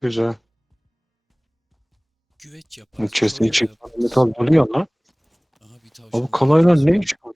Güzel. Güveç çorba içi yaparız. metal ya lan. Aha bir tavşan. Abi kalaylar ne iş bu?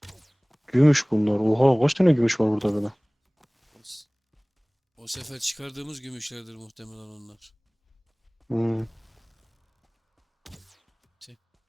Gümüş bunlar. Oha kaç tane gümüş var burada böyle. O sefer çıkardığımız gümüşlerdir muhtemelen onlar. Hmm.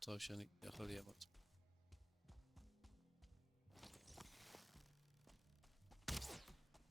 Tavşanı yakalayamadım.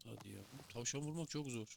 Hadi ya. Tavşan vurmak çok zor.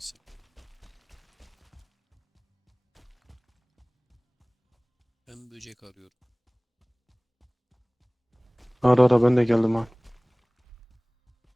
Neyse. Ben böcek arıyorum. Ara ara ben de geldim ha.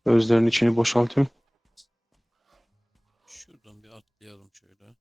Özlerin içini boşaltayım. Şuradan bir atlayalım şöyle.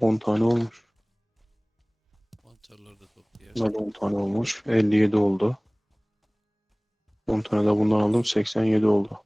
10 tane olmuş. Mantarları da toplayalım. Bunlar 10 tane olmuş. 57 oldu. 10 tane de bundan aldım. 87 oldu.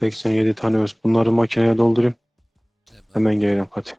87 tane öz. Bunları makineye doldurayım. Hemen. Hemen gelirim hadi.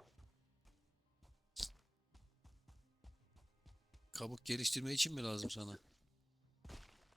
Kabuk geliştirme için mi lazım sana?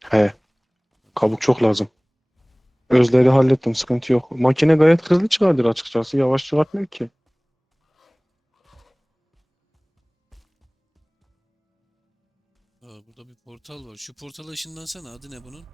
He. Kabuk çok lazım. Özleri hallettim. Sıkıntı yok. Makine gayet hızlı çıkardır açıkçası. Yavaş çıkartmıyor ki. Aa, burada bir portal var. Şu portala ışınlansana. Adı ne bunun?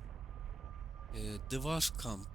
Ee, Dwarf Camp.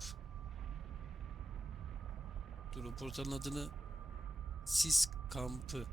Dur o portalın adını Sis Kampı.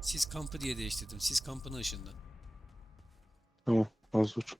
Sis Kampı diye değiştirdim. Sis Kampı'na ışınlan. Tamam. Az dur.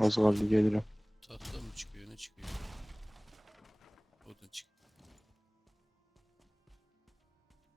Az kaldı gelirim. Tahta mı çıkıyor? Ne çıkıyor? Odun çıkıyor.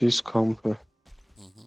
Biz kampı. Hı hı.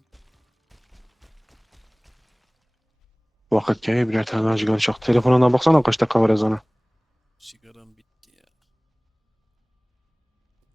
Vakit geliyor birer tane sigara çak. Telefonuna baksana kaç dakika var ezana. Sigaram bitti ya.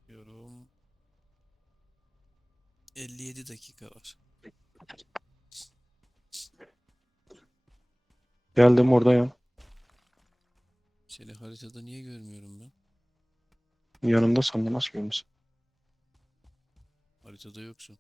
Diyorum. 57 dakika var. Geldim orada ya. Seni haritada niye görmüyorum ben? Yanımda sandım nasıl görmüşsün? Haritada yoksun.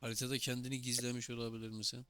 Haritada kendini gizlemiş olabilir misin?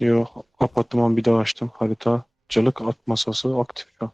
Yok. Apartman bir daha açtım. Haritacılık at masası aktif şu an.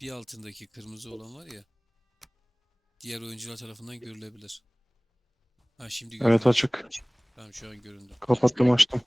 Bir altındaki kırmızı olan var ya. Diğer oyuncular tarafından görülebilir. Ha şimdi Evet göründü. açık. Tamam şu an göründü. Kapattım açtım.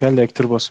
Gel de ektir bas.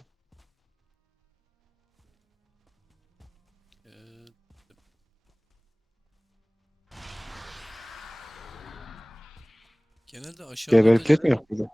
Genelde aşağılarda, Geberiklet mi yapıyor?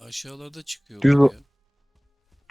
aşağılarda çıkıyor. Düz ya.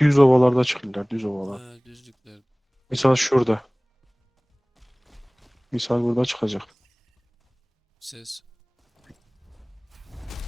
Düz ovalarda çıkırlar. Düz ovalar. Ha, düzlükler. Misal şurada. Misal burada çıkacak. Ses.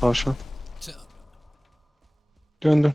Aşağı. Te- Dön dön.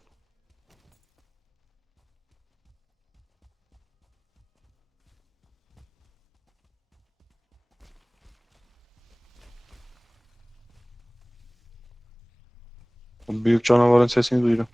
O Büyük canavarın sesini duydum.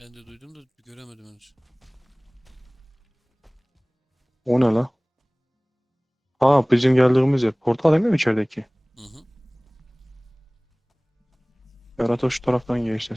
Ben de duydum göremedim henüz. O ne la? Ha bizim geldiğimiz yer. Portal değil mi içerideki? Hı hı. Berat o şu taraftan geçti.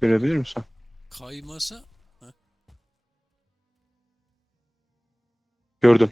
Görebilir misin? Kaymasa Gördüm.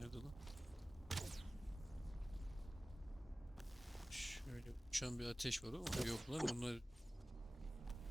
nerede lan? Şöyle uçan bir ateş var ama yok lan bunlar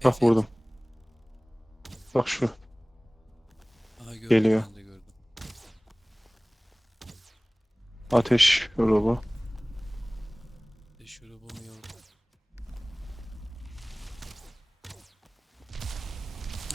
Bak Efe- vurdum. Bak şu. Aha gördüm Geliyor. ben de gördüm. Ateş grubu. De şöyle bunu yok.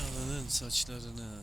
Alanın saçlarını.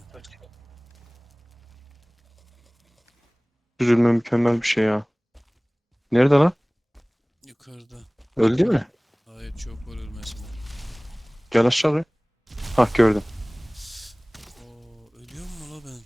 Süzülme mükemmel bir şey ya. Nerede lan? Yukarıda. Öldü mü? Hayır çok var ölmesine. Gel aşağı. Hah gördüm. Oo, ölüyor mu la ben?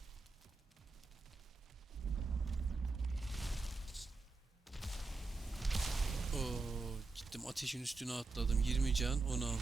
Oo, gittim ateşin üstüne atladım. 20 can, 16,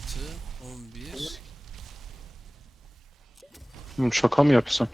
11. Şaka mı yapıyorsun?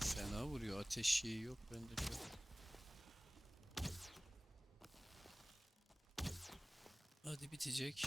Fena vuruyor. Ateş şeyi yok bende çok. Hadi bitecek.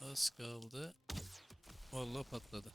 Az kaldı. Vallahi patladı.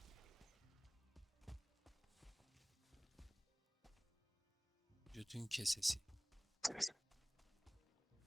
Götün kesesi.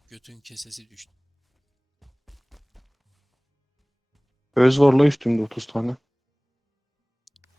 Götün kesesi düştü. Öz varla üstümde 30 tane.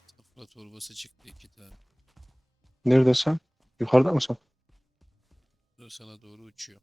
Safra torbası çıktı iki tane. Neredesin? Yukarıda mısın? Dur sana doğru uçuyor.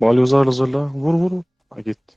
Balyozu hazırla. Vur vur. vur. Ha gitti.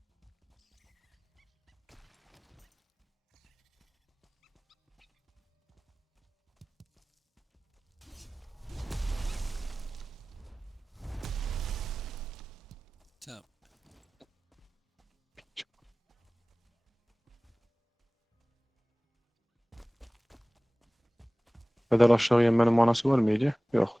Bedel aşağı yemenin manası var mıydı? Yok.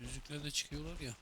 Düzlüklerde çıkıyorlar ya.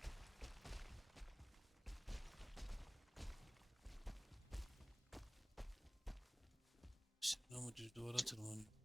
Ama düz duvara tırmanıyor.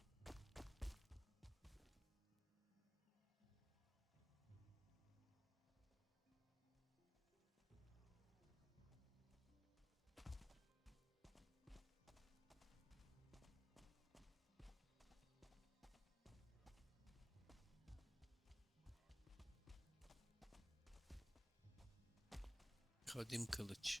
Kadim kılıç.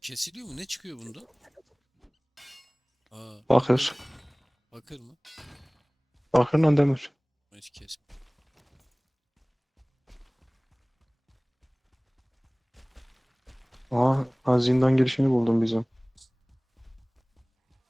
Kesiliyor mu? Ne çıkıyor bunda? Aa, Bakır. bakır mı? Bakırla demir. Hiç kes. Aa, ha, zindan girişini buldum bizim.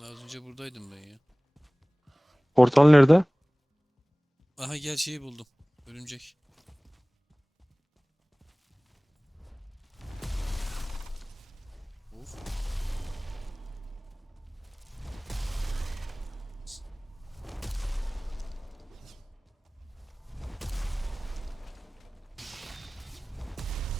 Az önce buradaydım ben ya. Portal nerede? Aha gel şeyi buldum. Örümcek.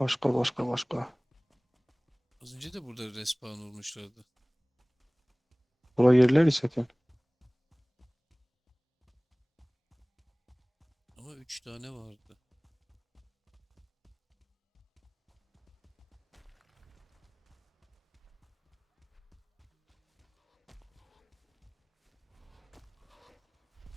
Başka başka başka. Az önce de burada respawn olmuşlardı. Bura yerler zaten. Ama 3 tane vardı.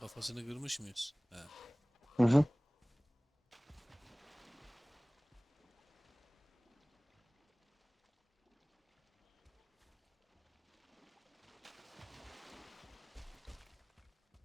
Kafasını kırmış mıyız? He. Hı hı.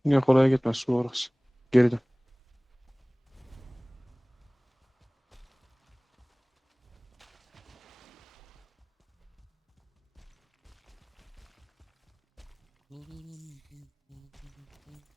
Yine kolay gitmez su orası. Geride.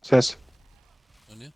Ses. O ne?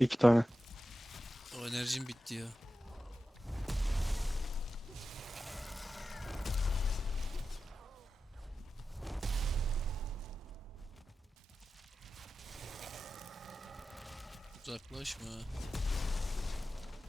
İki tane. O enerjim bitti ya. Uzaklaşma.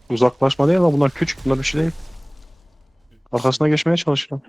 Uzaklaşma değil ama bunlar küçük bunlar bir şey değil. Arkasına geçmeye çalışırım.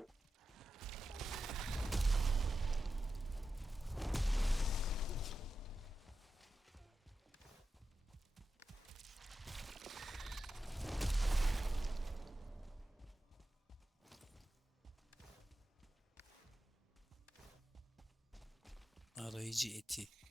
Arayıcı eti.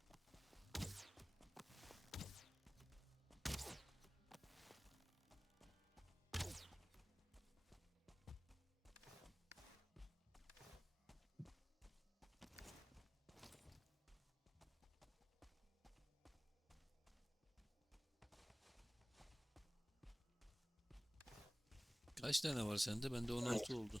Kaç tane var sende? Bende 16 oldu.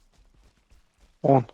10.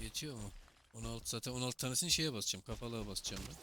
Yetiyor mu? 16 zaten 16 tanesini şeye basacağım. Kafalığa basacağım ben.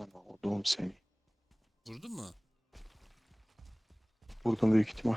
Lan oğlum seni. Vurdun mu? Vurdum büyük ihtimal.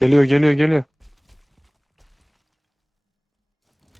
Geliyor geliyor geliyor.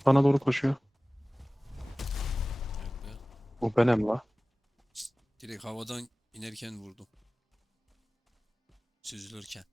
Bana doğru koşuyor. Nerede? Bu benim la. Direkt havadan inerken vurdum. Süzülürken.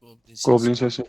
Goblin sesi. Goblin sesi.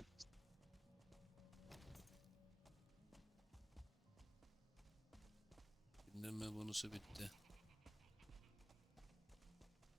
Dinlenme bonusu bitti.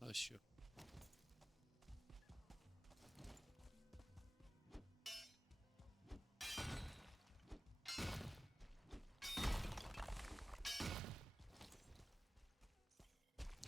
Taş yok.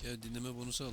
Gel dinleme bonusu al.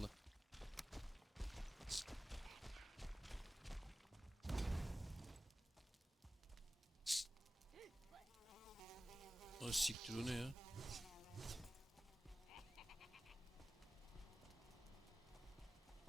O siktir o ne ya?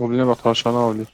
Goblin'e bak tavşanı avlıyor.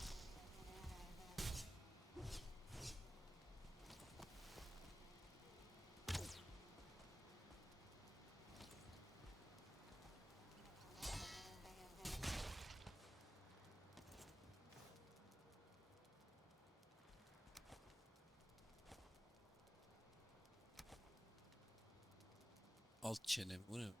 Alt çene bu ne?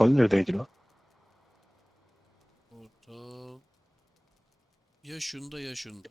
Portal neredeydi la? Portal. Ya şunda ya şunda.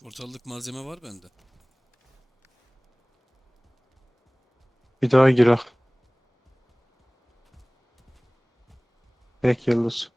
Portallık malzeme var bende. Bir daha girak. Tek yıldız.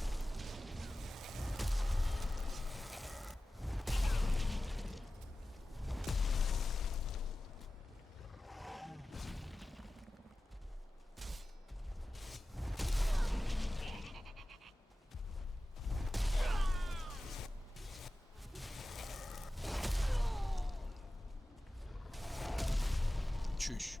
Çüş.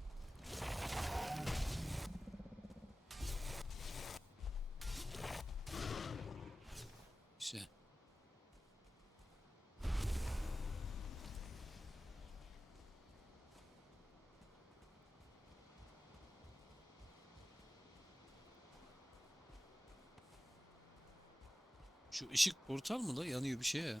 Şu ışık portal mı la? Yanıyor bir şey ya.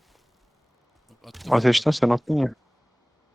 Bak attım. Ateşten sen attın ya.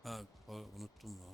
Ha, unuttum ya.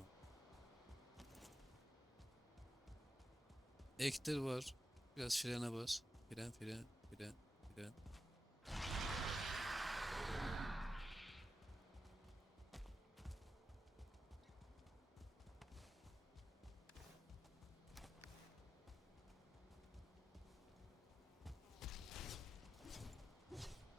Ektir var. Biraz frene bas. Fren, fren, fren, fren.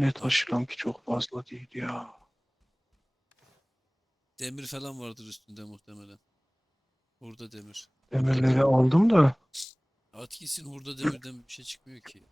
Ne taşıram ki çok fazla değil ya. Demir falan vardır üstünde muhtemelen. Hurda demir. Demirleri aldım da At gitsin hurda demirden bir şey çıkmıyor ki.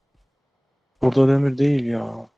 burada demir değil ya.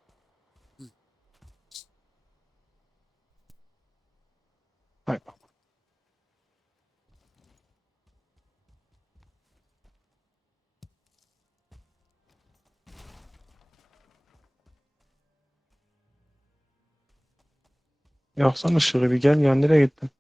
Yaksan ışığı bir gel ya nereye gittin?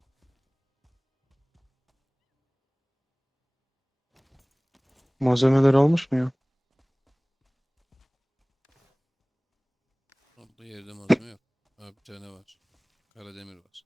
Malzemeler almış mı ya? Orada yerde malzeme yok. Ha bir tane var. Kara demir var.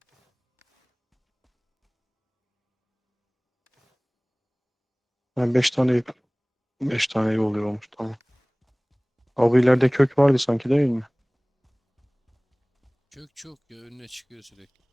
Ben 5 tane 5 tane iyi oluyormuş tamam. Abi ileride kök vardı sanki değil mi? Kök çok ya önüne çıkıyor sürekli.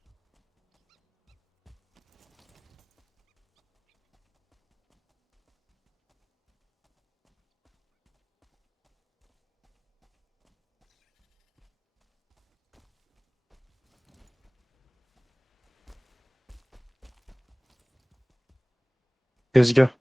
Tezgah.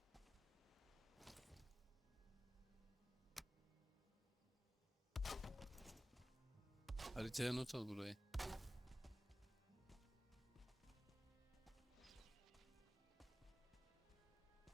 Haritaya not al burayı.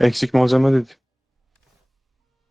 Eksik malzeme dedi.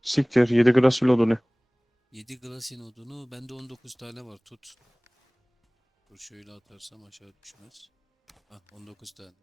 Siktir 7 glasül odunu. 7 glasin odunu. Bende 19 tane var. Tut. Dur şöyle atarsam aşağı düşmez. Ah 19 tane.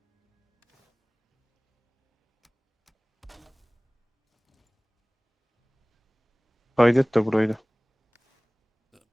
Kaydet de burayı da.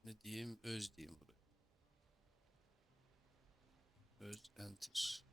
Ne diyeyim? Öz diyeyim buraya. Öz enter.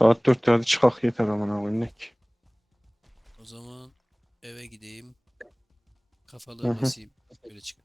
Saat 4'te hadi çıkak yeter aman ki. O zaman eve gideyim. Hı Kafalığı hı. basayım. Böyle çık.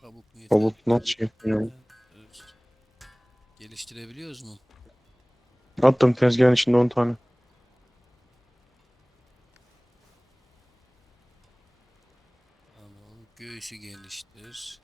Kabuk mu yeter? Kabuk nasıl şey yapıyorum? Evet. Geliştirebiliyoruz mu? Attım tezgahın içinde 10 tane. Tamam. Göğsü geliştir.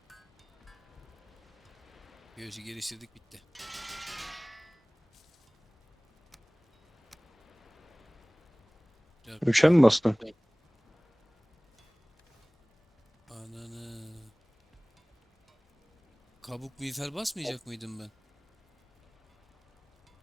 Göğsü geliştirdik bitti. Üçe mi bastın? Kabuk miğfer basmayacak mıydım ben?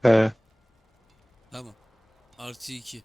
He. Tamam. Artı 2.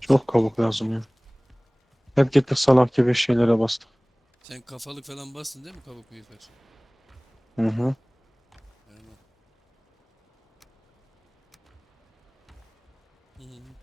Çok kabuk lazım ya. Hep gittik salak gibi şeylere bastık. Sen kafalık falan bastın değil mi kabuk miğfer? Hı hı.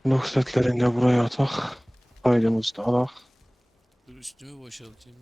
Noksetlerini de buraya atak. Kaydımızı da alak. Dur üstümü boşaltayım.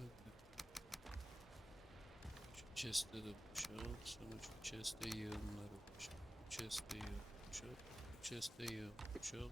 Şu chest'e de boşalt. Sonra şu chest'e yığınları boşalt. Şu chest'e yığın boşalt. Şu chest'e yığın boşalt.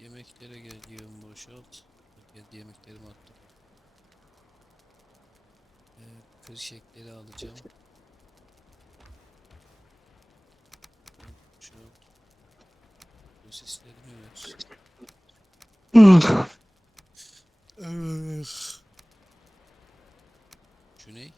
Yemeklere gel yığın boşalt. Gel yemeklerimi attım. Ee, kırşekleri alacağım. Boşalt. Sosislerimi ver. Ne?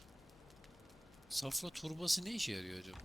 Safra torbası ne işe yarıyor acaba?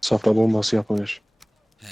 Safra bombası yapılır. He.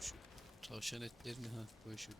Şu tavşan etlerini ha koy şuraya.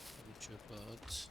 Bunu çöpe at.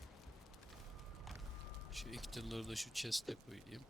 Şu iktidarları da şu chest'e koyayım.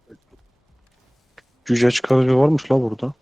Cüce çıkarıcı varmış la burada.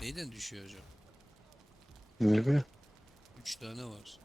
Neyden düşüyor hocam? Ne be? 3 tane var.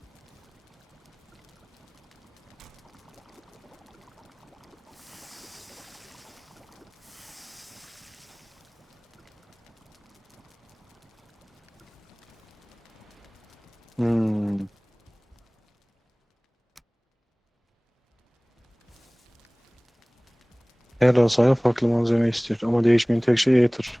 Her asaya farklı malzeme istiyor ama değişmeyen tek şey Aether.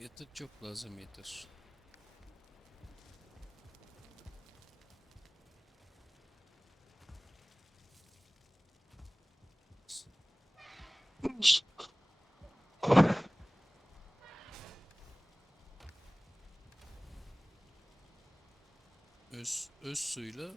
Yatır çok lazım yeter. Öz, öz suyla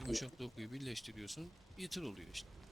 yumuşak dokuyu birleştiriyorsun. Yeter oluyor işte.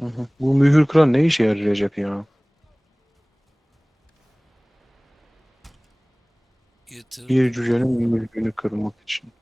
Hı hı. Bu mühür kıran ne işe yarayacak ya? Yeter Bir cücenin mühürünü kırmak için.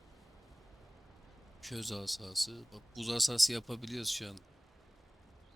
köz asası. Bak buz asası yapabiliyoruz şu an.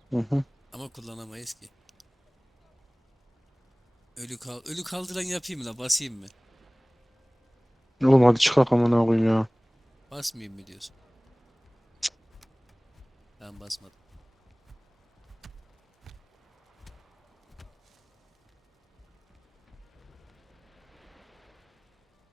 Hı hı. Ama kullanamayız ki. Ölü kal ölü kaldıran yapayım la basayım mı? Oğlum hadi çıkak amına koyayım ya. Basmayayım mı diyorsun? Ben basmadım.